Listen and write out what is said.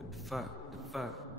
The fuck? The fuck?